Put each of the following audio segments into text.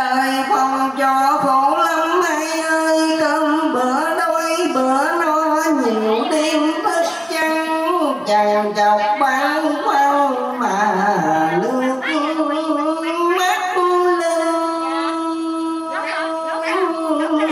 đời phòng cho khổ lắm hay ơi, cơm bữa đôi bữa no, nhiều đêm thức trắng. Chàng chọc bán khoăn mà nước mắt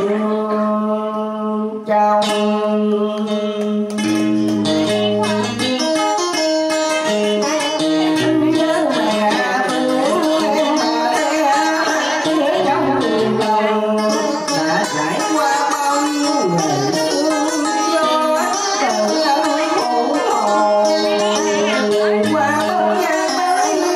lưng chồng